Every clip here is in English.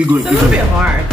Keep going. It's a little bit hard.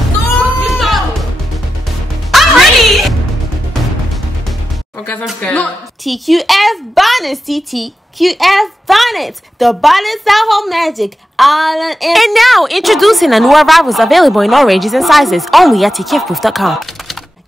Okay, I'm scared. TQF Bonnets, TTQF Bonnets, the bonnets that hold magic. All on and now introducing a new arrivals available in all ranges and sizes only at TQFBooth.com.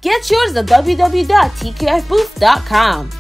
Get yours at www.tqfbooth.com.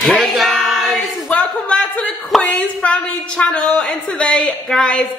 Hey guys, welcome back to the Queen's Family channel. And today, guys,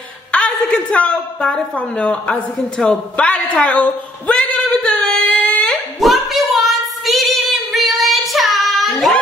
as you can tell by the thumbnail, as you can tell by the title, we're gonna be doing what we want speed eating relay challenge.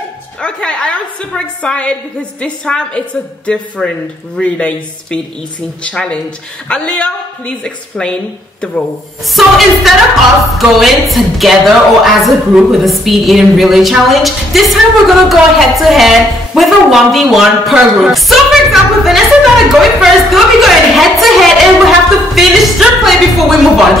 Okay, I am super excited because this time it's a different relay speed eating challenge. And Leo, please explain the rule. So instead of us going together or as a group with a speed eating relay challenge, this time we're gonna go head to head with a 1v1 per group. So for example, Vanessa and I are going first, they'll be going head to head and we'll have to finish their play before we move on.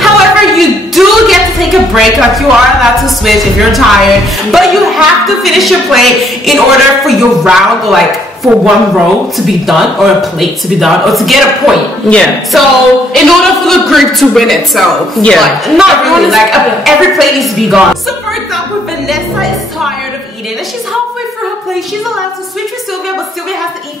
However, you do get to take a break, like you are allowed to switch if you're tired, but you have to finish your play in order for your round or like for one row to be done or a plate to be done or to get a point. Yeah. So In order for the group to win itself. Yeah. like, not really. Like uh, every plate needs to be gone. So for example, Vanessa is tired of eating and she's halfway through her plate. She's allowed to switch with Sylvia, but Sylvia has to eat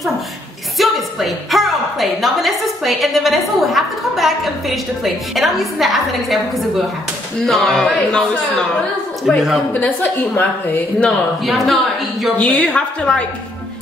from Sylvia's plate, her own plate, not Vanessa's plate, and then Vanessa will have to come back and finish the plate. And I'm using that as an example because it will happen. No, Wait, wait, no, it's so not. what is- It Wait, can Vanessa eat my plate? No. You have No. to eat your plate. You have to like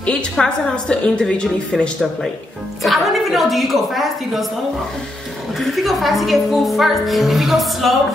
each person has to individually finish their plate. So I don't even know. Do you go fast? Do you go slow? Because if you go fast, you get full first. If you go slow,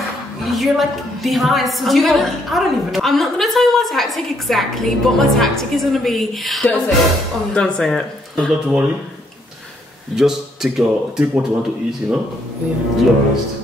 you're like behind. So do you I'm gotta gonna- I don't even know. I'm not gonna tell you my tactic exactly, but my tactic is gonna be. Don't say it. Oh, yeah. Don't say it. Don't not to worry. You just take your take what you want to eat, you know? Yeah. Do your best.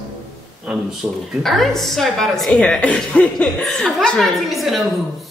And you're solve, okay? Aaron's so bad at speaking. Yeah. I feel like my team is gonna lose.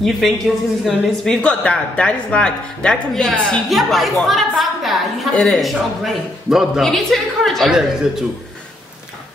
You think your team is gonna lose? We've got that. That is like that can be Yeah. two people Yeah, but it's once. not about that. You have It to finish is. your own plate. Not that. You need to encourage Ali Aaron. is there too.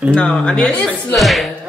No, and the It is slow.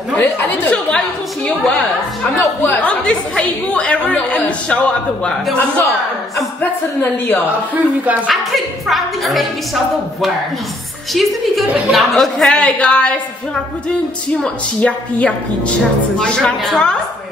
No, I, I didn't So why are you talking your worst? I'm not worse. On I'm this table, I'm Erin not and. Michelle are the worst. The I'm not. worst. I'm, I'm better than Aaliyah. I'll prove you guys. I could probably say Michelle's the worst. She used to be good, but now Okay, guys, I feel like we're doing too much yappy yappy oh chatter. Chatter.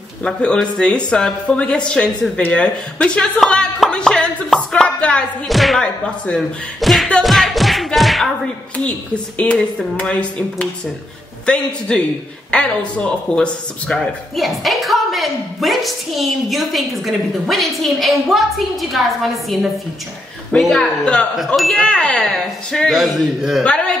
Like we always do. So before we get straight into the video, be sure to like, comment, share, and subscribe, guys. Hit the like button. Hit the like button, guys. I repeat, because it is the most important thing to do. And also, of course, subscribe. Yes, and comment which team you think is gonna be the winning team and what team do you guys want to see in the future. We Oh. got the oh yeah, true. That's it, yeah. By the way,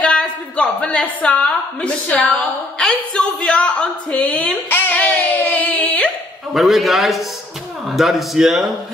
guys, we've got Vanessa, Michelle, Michelle. and Sylvia on team A. By the way, guys, ah. Dad is here.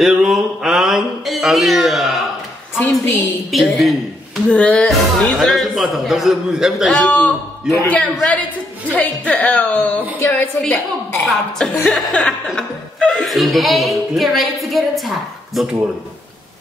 Aaron and Aliyah. Team B. Team B. And it ah, doesn't Losers. matter. Doesn't. Every time L. you say, you Get always ready to take the L. Get ready to take People that. bad team. Team A, worry, get ready to get attacked. Don't worry.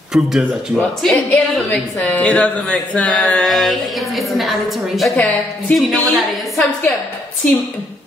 Prove them that you are. It, it doesn't make sense. It sense. It doesn't make sense. it's, it's an alliteration. Okay. Do Team you know B. what that is? Time to get Team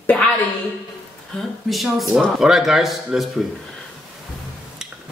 Baddie. Michelle What? Alright, guys, let's pray.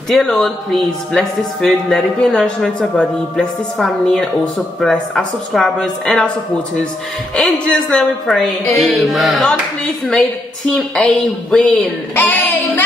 Dear Lord, please bless this food, let it be a nourishment to our body, bless this family, and also bless our subscribers and our supporters. In Jesus' name we pray. Amen. Lord, please may Team A win. Amen.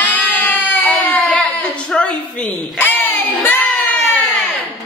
And get the trophy. Amen.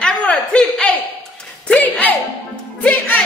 Everyone, Team A. Team A, Team A, Team A,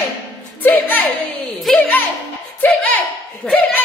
Team A, Team A, Team A, Team A. Okay.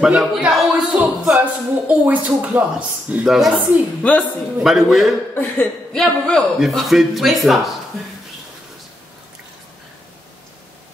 But now, People that always talk first will always talk last. that's Let's see. We'll see. By the way, Yeah, but real. the faith Wait, stop.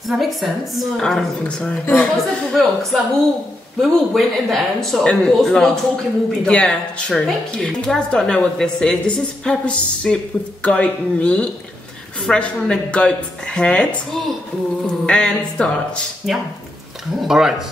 Does that make sense? No, I don't think so. I said for real, because like we'll we will win in the end. So of And course, more talking will be done. Yeah, true. Thank you. You guys don't know what this is. This is pepper soup with goat meat, fresh from the goat head, and starch. Yeah. Alright,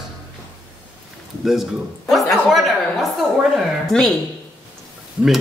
let's go. What's the order? What's the order? Me. Me.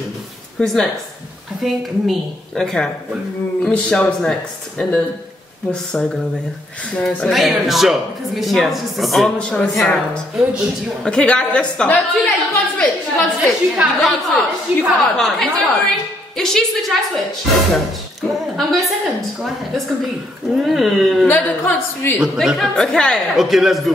Who's next? I think me. Okay. Michelle's next, and then we're so gonna win. No, so No, you're not. Michelle. Because Michelle's Yeah. just a Okay. All Michelle's sound. Would Okay, guys, let's start. No, too late. You can't switch. You can't switch. You can't switch. You can't. can't. Okay, don't worry. If she switch, I switch. okay I'm going second. Go ahead. Let's compete. Hmm. No, they can't switch. They can't. Okay. Okay, let's go.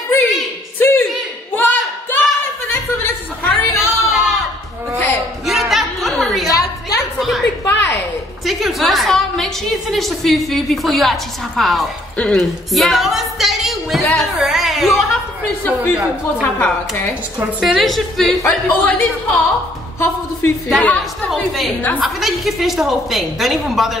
And three, two, one, go! Vanessa, Vanessa, hurry up! Okay, you did that good, hurry up. Take Dad, your take a time. big bite. Take your time. Vanessa, make sure you finish the food food before you actually tap out. Mm-mm. Yeah. Slow and steady wins Yes. the race. You don't have to finish the food before tap out, okay? Just Finish the food. Or at least half. Half of the food. That Yeah. finish the whole thing. I feel like you can finish the whole thing. Don't even bother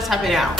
tapping out.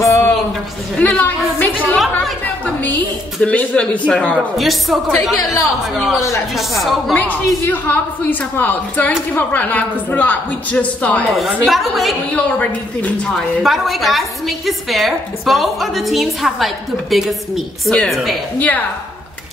And then like, make sure you grab a bit the meat. The meat's gonna be so hard. You're so good. Take it last when you wanna like You're tap so out. Make sure you do hard before you tap out. Don't give up right now because we're like we just started. By the way- we're already feeling tired. By the way, guys, to make this fair, both of the teams have like the biggest meat, so it's fair. yeah,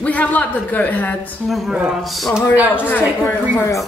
we have like the goat heads. Oh, oh, hurry up! Just take a hurry up.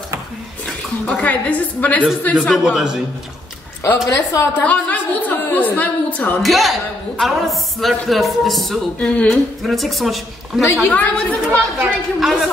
Okay, this is Vanessa's There's, doing so no well. Oh, Vanessa, that's Oh, no water, of course, no water. Good. No I don't want to slurp the, the soup. Mm-hmm. It's gonna take so much. I'm No, you guys to- think about drinking water.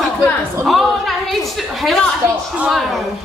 Oh, that H, H, H2O.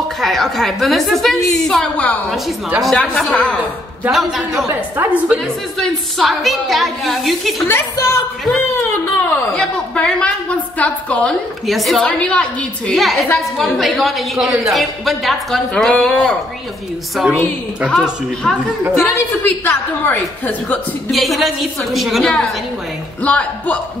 Okay, okay. Vanessa's doing so well. No, she's not. That's That's so how. That No, is doing don't. the best. That is winning. Vanessa's doing so I think well. that yes. you, you can. Vanessa, come no. Yeah, but bear in mind, once dad's gone, Yes, it's so? only like you two. Yeah, it's like one play gone, and you Calm and, down. when that's gone, it's gonna all oh. three of you. So You know, I How, trust you. how can You don't need to beat that, don't worry, because we got two. yeah, you don't need to because you're gonna Yeah. lose anyway. like, but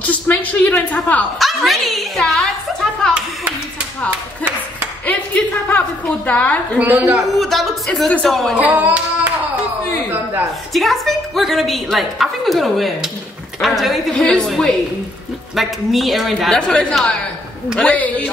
just make sure you don't tap out. Ah, I'm ready. Dad, tap out before you tap out, because if you tap out before dad, Come on, Dad. Ooh, that looks It's good disappointing. though. Oh, well done, Dad. Do you guys think we're gonna be like? I think we're gonna win. I uh, really think we're gonna win. we? Like me, Aaron, and Dad. That's what I No, we.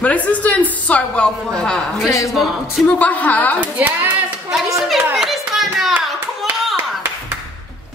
Vanessa's doing so well for her. Okay, Okay, well, two more by her. Yes, come Daddy should be finished by now. Come on.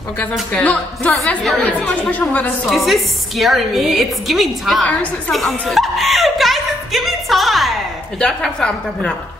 Oh, guys, I'm scared. No, don't, let's not put too much pressure on Vanessa. This is scaring me. It's giving If time. Aaron sits down, I'm sitting. Guys, it's giving time. If that taps out, I'm tapping out.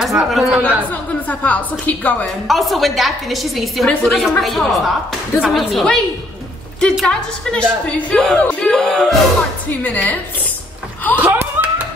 That's not gonna Come on, tap Dad's out. not gonna tap out, so keep going. Also, when Dad finishes and you still But have food on your doesn't plate, you're gonna matter. stop. Doesn't Is that what you matter. Wait, did Dad just finish Dad- fufu? like two minutes. Come on,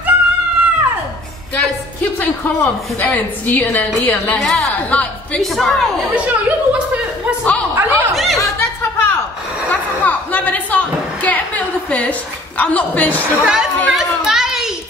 Dad! Guys, keep saying come on because Aaron's you and Aaliyah left. Yeah, like think Michelle. about Yeah, it. Michelle, you're the worst person. Oh, Aaliyah. oh, uh, that's tap out. That's tap out. No, but it's not. Get a bit of the fish. I'm not fish. That's first bite.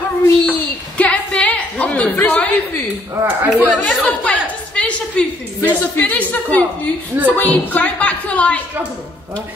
Hurry. Get a bit of the Finish the fried fufu. Alright, Before But the let's show. not wait, just finish the fufu. Finish the Finish the fufu. fufu. So when you go back, you're like,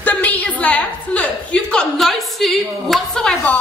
the meat is left. Look, you've got no soup whatsoever.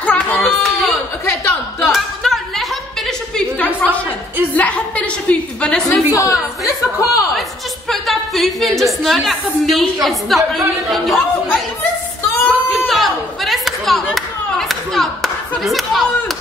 Grab on the soup. Okay, done, done. Grab, no, let her finish the fufu. Don't rush her. Is let her finish the fufu. Vanessa, Vanessa, Vanessa, Vanessa, come. Let's just put that fufu and just know that the meat is the Go, go, only thing you go. have to Wait, make. let's You've stop. done. Vanessa's done. Vanessa's done. Vanessa's done.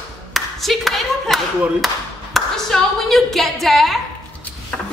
She cleared her plate. Don't. Michelle, when you get there,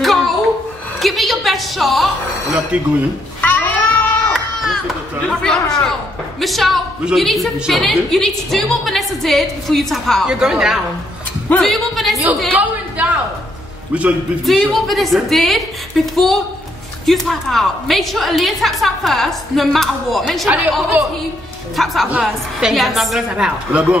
go, give it your best shot. Now keep going. Ah! Take your time. Hurry up, Michelle. Michelle, Michelle, you need to Michelle, finish. okay? You need to do what Vanessa did before you tap out. You're going down. Do what Vanessa You're did. going down. Which you beat Do what Vanessa Okay? did before you tap out. Make sure Aaliyah taps out first, no matter what. Make sure the other go, go. team taps out first. Thank you. I'm yes. not gonna tap out. Now go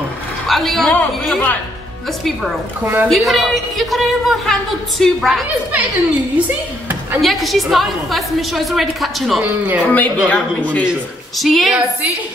on. Aaliyah, bring you- it let's be real. Come on, You couldn't, you couldn't even handle two brats. It's better than you, you see? And yeah, because she started first and Michelle's already catching up. Mm, yeah. Maybe I I'm don't know confused. when She is. Yeah, see?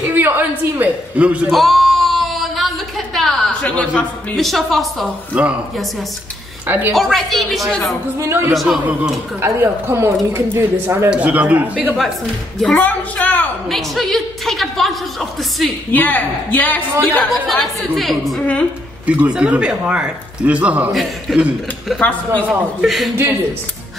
Even your own teammate. You know we should go. Oh, now look at that. Should I go faster, please? Michelle faster. Nah. Yes, yes. Aliyah, Already, Michelle. Because we know you're strong. go, go. Aliyah, come on, you can do this. I know that. You can do it. Bigger bites. Come on, Michelle. Make sure you take advantage of the soup. Yeah. Yes. You yeah. know what Vanessa Go, go, did? go. Mm-hmm. Keep going, It's a little going. bit hard. Yeah, it's not hard. Easy. Faster, please. Oh, you can do this.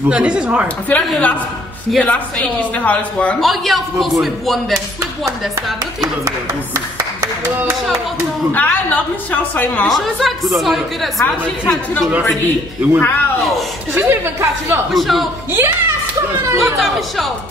No, this is hard. I feel like the last, the last stage is the hardest one. Oh yeah, of course go. we've won this. We've won this, Dad. Look at Go, you. Michelle. I love Michelle so much. Michelle's like Good so idea. good at How's spelling. she catching up So that's a already? It wins. How? She's not even catching up. Michelle, yes, come on, Yes, well done, Michelle.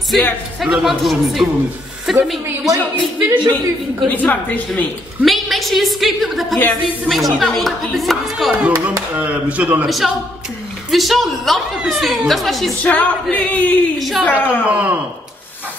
See, Yes. take Go, go, advantage go of with me, the go soup. with me. The meat. me. Michelle, Wait, finish your Meat. food. You need to like finish the meat. Meat, make sure you scoop it with the pepper Yes. soup to make sure that all the pepper soup is gone. No, no, uh, Michelle don't like Michelle, Michelle loves pepper soup. That's why she's Michelle, so good. please. Michelle, Come on.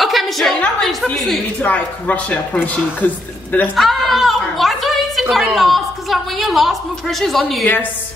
Okay, Michelle. Yeah, you know when finish it's pepper you, you need to like rush it, I promise you, because that's Oh, why do I need to go Come on. last? Because like when you're last, more pressure's on you. Yes.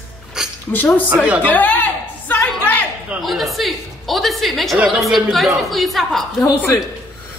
Michelle's so I good. don't- So good. All the soup. All the soup. Make sure Yeah, all the don't soup goes down. before you tap out. The whole soup.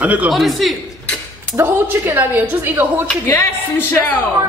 I need to All the soup. The whole chicken, I mean, just eat the whole chicken. Yes, Michelle.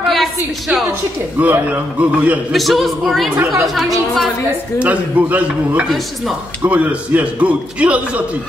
Yes, Yes, Michelle. Michelle. Eat the chicken. Go, yeah, go, go, yes. yes, Michelle's go, go, go, worried go, about yeah, how that's Chinese it. That's good. bro, that's it, bro, okay. No, she's not. Go, yes, yes, go. Give us this your tea.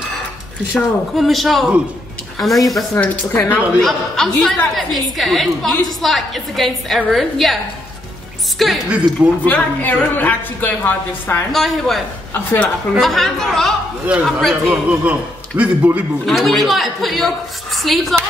Michelle. Come on, Michelle. Good. I know you're better than. Okay, now. Yeah, I'm, I'm Use starting to get a bit scared, Good, good. but I'm just like, it's against Aaron. Yeah. Scoop. Leave the bone. I feel like Erin will actually go hard this time. No, he won't. I feel like I promise. My hands are up. Yeah, I'm yeah, ready. go, go, go. Leave the bowl, leave the bowl. You know when you like put your sleeves up?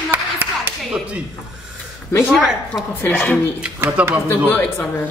You know it's like Your game. Make sure you like proper finish the meat. Kata pa The for will examine.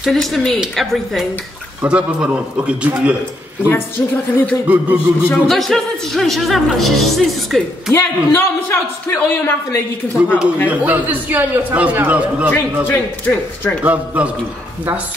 Finish the meat, everything. Kata pa for one. Okay, drink it, yeah. Good. Yes, drink it like a little. Good, good, good, good, No, she doesn't need to drink. She doesn't have much. She just needs to scoop. Yeah, no, Michelle, just put it on your mouth and then you can Go, talk out, okay? yeah, All that's of this good. you and your tongue good, out. that's good, that's Drink, good, that's drink, good. drink, drink. That's, that's good. That's.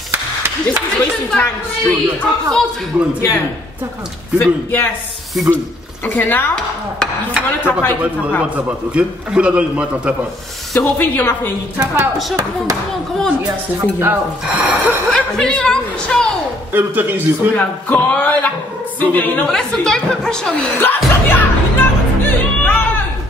This is wasting time. Three, yeah. four, Keep going, Yeah. going. Keep going. Yes. Keep going. Okay, now, if you want to Tap tap out, out, tap you out, can you tap want out. tap out, okay? Put that on your mouth and tap out. The whole thing in your mouth you tap out. Michelle, come on, come on, come on. Yes, The whole thing in your mouth. Put everything in your mouth, Michelle. Hey, take it easy, okay? Yeah, go, Sylvia, you know what? Listen, don't put pressure on me. Go, Sylvia! You know what to do! No!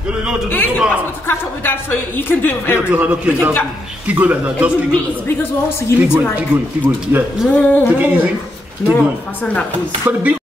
You don't know what to do, It is impossible to catch up with that, so you can do it with Get your hand, okay, You can that's get- good. Keep going like that, just keep going is big as well, so you Keep need to going, like... keep going, keep going, yeah. No, Take it no. easy. Keep No, going. faster that, please.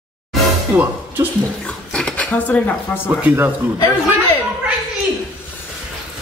For the big one, just more. Faster than that, faster. Okay, that's good. Erin's winning.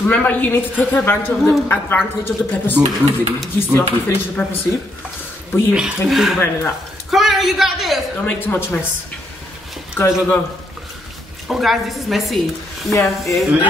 Remember, you need to take advantage of the advantage of the pepper soup. Good, good, good. You still Good, have to finish the pepper soup, but you need to think think about it. That. Come on, you got this. Don't make too much mess. Go, go, go. Oh, guys, this is messy. Yeah, it It is. is easy.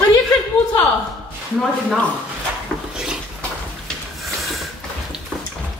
When you drink water. No, I did not.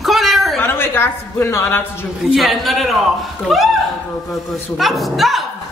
Come on, Erin. By the way, guys, we're not allowed to drink water. Yeah, not at all. Go, go, go, go, go, so Stop, go. stop.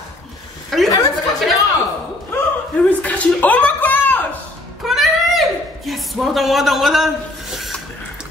Erin's catching up. Erin's catching. Oh my gosh! Come on, Erin. Yes, well done, well done, well done.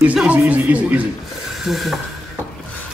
Easy, easy, easy, easy, easy. Okay.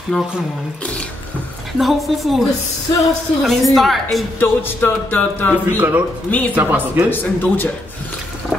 No, come on. The whole fufu. So, so, I mean, start indulge the the the If you meat. cannot, meat is tap out, impossible. okay? Just indulge it.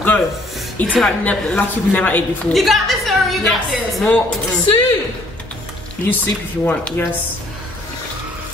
Go. Eat it like never, like you've never ate before. You got this, Erin. You got yes. this. More. mm. Soup. Use soup if you want. Yes.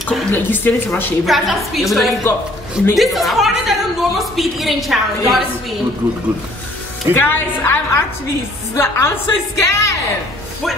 Like, You still need to rush it. Even, Guys, that's speed even though you've got This is your mouth. harder than a normal speed eating challenge, Yeah. honestly. Good, good, good. Guys, I'm actually. I'm so scared.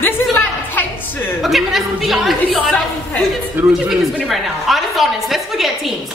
This is like tension. Okay, but let's be honest. Be honest. Who do you- It who do was you think is winning right now? Honest, honest. Let's forget teams.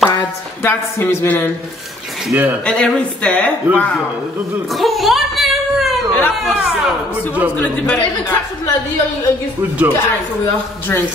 Dad, dad's team is winning, Yeah. and Erin's there. Wow. good. It was good. Come on, Aaron. And that was so. Good So job, who's gonna do better Even than catch that? up like Leo and you Good job. get out we are. Drink.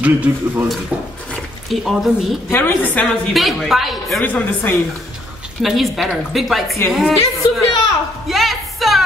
Drink, drink if you want to. Eat all the meat. Erin's the same as you. by Big the way. bites. Erin's on the same. No, he's better. Big bites. Yeah, he's Yes, Sophia. Yes, sir.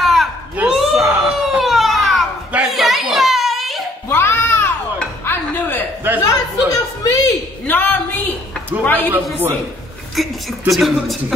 Yes, sir. That's Yay, my yay. Wow. I knew it. That's no, my it's point. Sophia for me. No, me. Go Why are you last listening? point. Take it easy,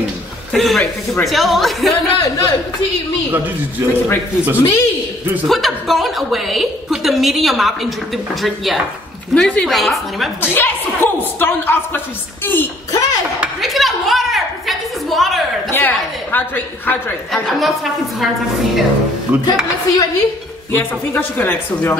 take it easy. Take a break. Take a break. Chill. No, no, no. Continue me. Now do this, uh, Take a break, please. person. Me. Do this- Put the bone away. Put the meat in your mouth and drink the drink. Yeah. No, you see Place. that? Not in my place. Yes, of course. Don't ask questions. Eat. Okay. Drink it out water. Pretend this is water. That's Yeah. what I did. Hydrate. Hydrate. I'm not talking to her. I'm talking to you. Good Okay, job. let's see you ready. Yes, I think I should go next, Sylvia.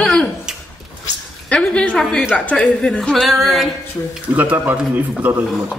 Let me finish my food. Like, try to finish. Come on, Erin. True. You can tap out if you put out as much.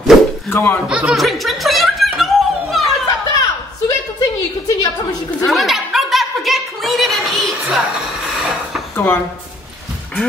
Go on. Tap out. Drink, drink, drink, drink. Continue. Continue. I promise you. Continue. Don't that, don't that forget clean it and eat. Go on.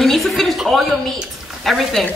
You need to finish all your meat. Everything.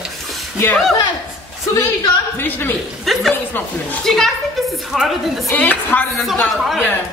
Yeah. Okay. So where you done? Finish the meat. This the is- meat is not finished. Do you guys think this is harder than the It speed? is harder than so the much harder. Yeah.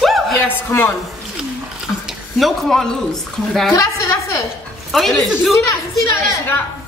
Woo. Yes, come on. No, come on, lose. Come on, guys. Okay, that's it. That's it. Oh, you need to Finish. do See that? See that? See that?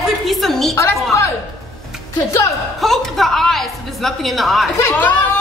every piece of meat. Oh, let's go. Okay, go. Poke the eye so there's nothing in the eye. Okay, go. Oh.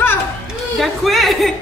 Go. Get out. Get quick.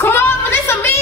Come on, Vanessa, me.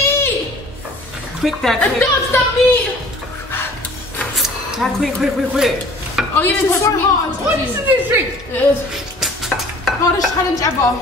Quick, that quick. dodge that me. That quick, quick, quick, quick. Oh, you didn't This is so me. hard. What is this drink? Yes. Hardest challenge ever.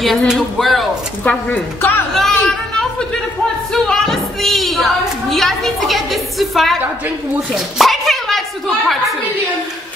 Yes, in the world. Got him. God, no, I don't know if we're doing a part two, honestly. You guys need to get this to five. I'll drink water. KK likes to do a part two.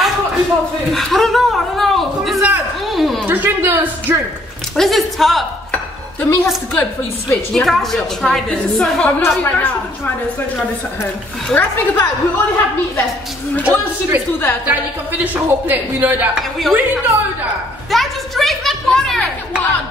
I can't both things. I don't know, I don't know. This is, mm. Just drink this drink. This is tough. The meat has to go before you switch. You have guys should try okay? this. is so hot. I'm No, not you right guys now. shouldn't try this. Don't try this at home. Let's think about it. We only have meat left. All the sugar's still there. Dan, you can finish your whole plate. We know that. And we, we know that. Dad, just drink the water. Make it one.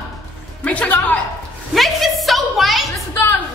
Make sure it's white. Make it so white. It's done.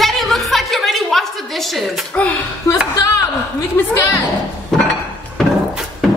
Daddy looks like you already washed the dishes. It's done. Make me scared.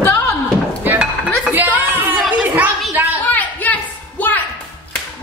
Done. Yeah. This is Yeah, done. we It's have done. that. White. Yes. White.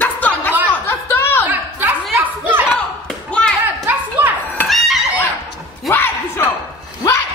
That's done. That's White. done. That's done. That- That's that's white. White. That's white. Right, Bishop. Right.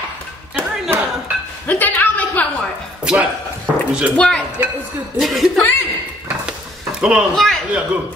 And then I'll make my white. What? You said, White. Yeah, it's good. It's good. Come on. What? Yeah, go.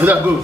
Yeah, go.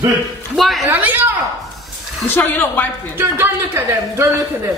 Drink. White. Aliyah. Michelle, you're not wiping. Don't, don't look at them. Don't look at them.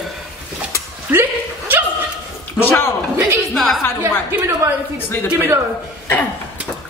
Lick. Jump. Michelle, Yeah, eat eat my that. side of Yeah, white. Give me the one. If you, leave the give me plate. the one.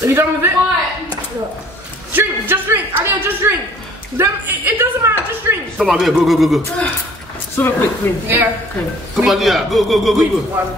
Are you done with it? What? Drink. Just drink. Aliyah, just drink. Them, it, it doesn't matter. Just drink. Come on, yeah, go, go, go, go. Super quick, please. Yeah. Okay. Come on, yeah, go, go, go, go, go. One.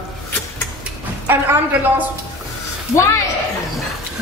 And I'm the last. White.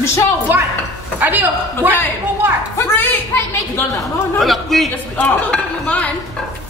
Michelle. White. Aliyah. White. For what? Three. Hey, make it. Done now. No, no. Ella, quick. Oh, Don't give me mine.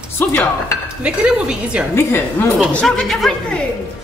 Sylvia. Making it will be easier. Make it. Mm. Come on, Show me drink, drink. everything.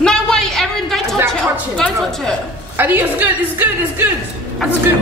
No, way, Erin, don't touch Don't it. touch it. Don't No. touch it. Adi, it's good, it's good, it's good. That's good.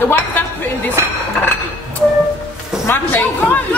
The white that's put in this. My plate. Go, go,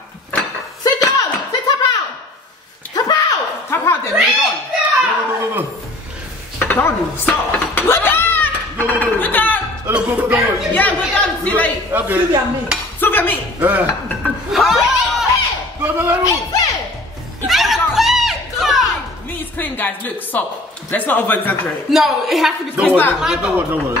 not. No, it has to be Don't clean. worry, back. don't worry, don't worry.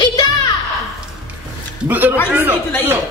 Eat that. But, Ella, Why clean you up. say delay it?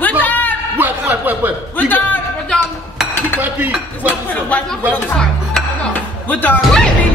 We're done! Wait, wait, wait, wait. We're done! We're done! Keep my pee. Keep my pee. Wipe Keep it my up. pee. We're done.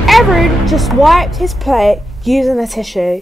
Erin just wiped his plate using a tissue.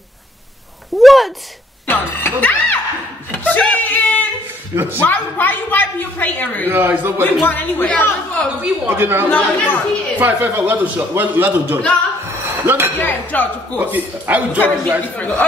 What? Done. Ah! Cheating! Why, why are you wiping your plate, Erin? Yeah, it's not We won anyway. Yeah, we won. Okay, now. No, we we have- won. cheating. Fine, fine, fine. We have to shot. We have to. Nah. We have to judge. Yeah, judge, of course. Okay, I will judge you guys.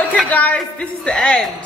Okay, guys, this is the end.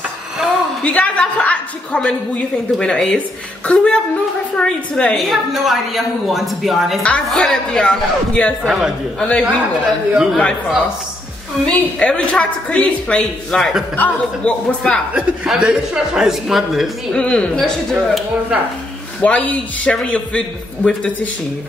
You guys have to actually comment who you think the winner is, because we have no referee today. We have no idea who won, to be honest. I've got an idea. Yes, I have um, an idea. I know we won. You By won. fast. Me. Every tried to clean his plate. Like, what, what, what's that? That is smartness. No, she didn't. What was that? Why are you sharing your food with the tissue?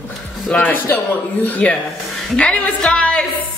Like, She don't want you. yeah. Anyways, guys,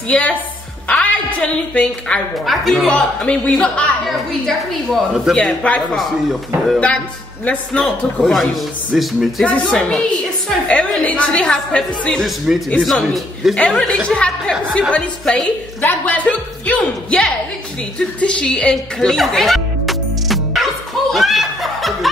yes, I genuinely think I won. I think you won. I mean, we No, won. I. Yeah, we definitely won. But definitely, Yeah, by want far. see your, uh, That let's not talk what about is yours. this? This meat. This is so Not much. It's so. Erin fucking literally nice. had pepper. This meat, It's this not meat. me. This Erin meat. literally had pepper soup on his plate. That went. Took fume. Yeah, literally took tissue and cleaned it. That's cool.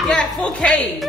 Yeah, 4K.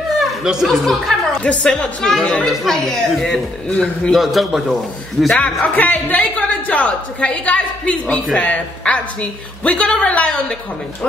Not saying Who's this camera? There's so much No, no, meat. that's not meat. Yeah, This is No, talk about your own. That okay, they're gonna judge. Okay, you guys, please be Okay. fair. Actually, we're gonna rely on the comments.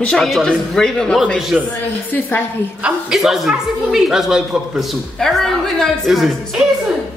Michelle, you're just brave in my face. dish? It's too spicy. Um, it's not Spicy. spicy for me. That's why you call pepper soup. Erin, we know it's Is spicy. it? It isn't.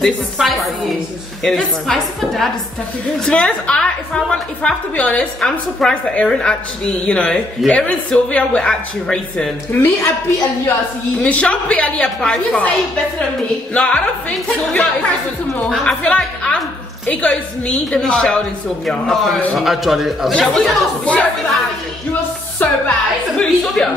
This is Spicy. It is It's spicy. spicy for dad. It's definitely good. To be honest, I if I want if I have to be honest, I'm surprised that Erin actually, you know, Yeah. Erin Sylvia were actually rating. Me, I beat Aliyah. So you, Michelle beat Aliyah by you far. say it better than me. No, I don't think Sylvia is even. Paracetamol. I feel like I'm. It goes me, then Michelle, then Sylvia. I promise you. Uh, Actually, I You saw- were so bad. You were so bad. Who, Sylvia?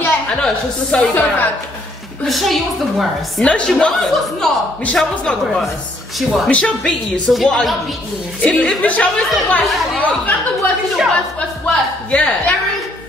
Yeah. I know, she's so, So bad. bad. Michelle, you was the worst. No, she No, wasn't. it was not. Michelle was not the worst. She was. Michelle beat you, so what did are not you? beat me. If, if Michelle is the worst, If who are the worst, you're the worst, worst, worst. you? Yeah.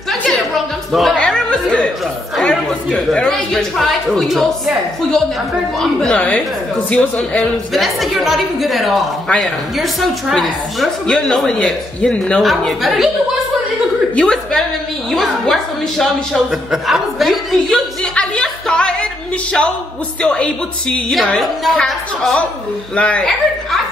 Erin, don't get it wrong. I'm still No. better. Erin was good. Erin was good. Erin Yeah, was you really tried for your tried. for your level. but I'm good. No, eh? because yours on Erin's Vanessa, level. you're not even good at all. I am. You're so trash. You're knowing it. You're knowing it. You're the worst one in the group. You was better than me. You was worse than Michelle. Michelle. I was better You, than you. you did. Aliyah started Michelle was still able to, you Yeah, know, no, catch up. true. Like, Erin, I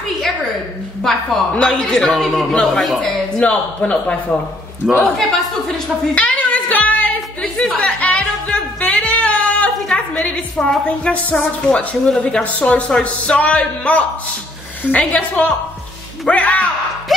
beat Erin by far. No, you didn't. my No, food no, before not by far. no, but not by far. No. Okay, but still finish my pizza. Anyways, guys, this is the end of the video. If you guys made it this far, thank you guys so much for watching. We love you guys so, so, so much. And guess what? We're out. Peace.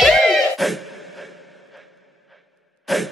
Hey. Hey.